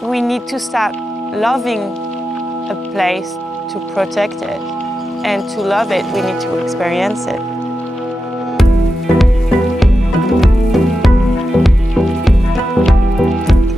We need to start loving a place to protect it. And to love it, we need to experience it.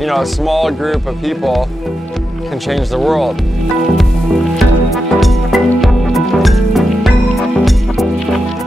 You know, a small group of people can change the world.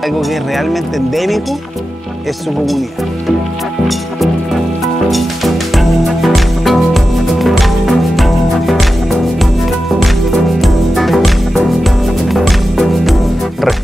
Algo que es realmente endémico es su comunidad.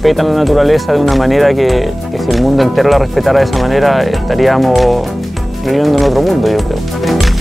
Respetan la naturaleza de una manera que, que si el mundo entero la respetara de esa manera estaríamos viviendo en otro mundo, yo creo.